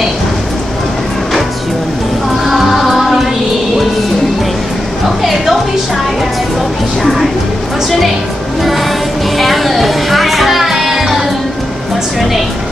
name? What's your name? Mommy. What's your name? Okay, don't be shy, guys. Don't be shy. What's your name? My name. Alan. Hi, Alan. What's your name?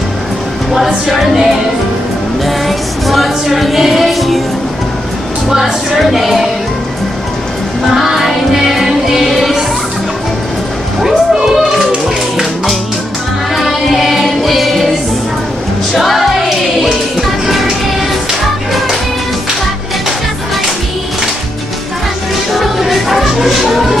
Thank you.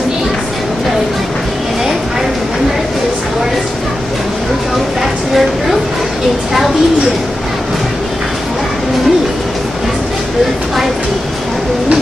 Knees. Okay. And then I remember his words. And you go back to your group and tell me. Tap your knee. Very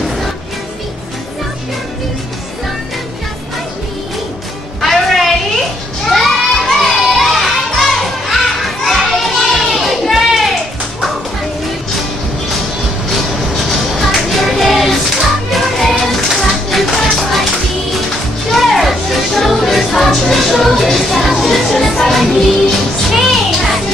Your shoulders, touch your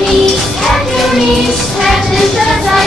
knees, your knees. Stomp your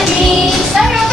feet. Stomp your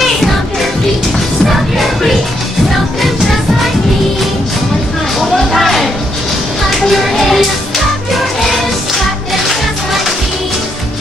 feet, stomp your feet, stomp them just like me. One more time. Your hands, your hands, them just like me.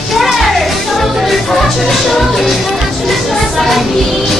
Shoulders, touch your shoulders, touch just like me.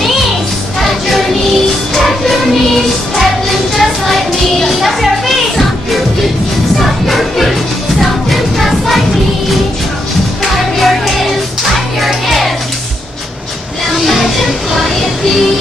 employ a.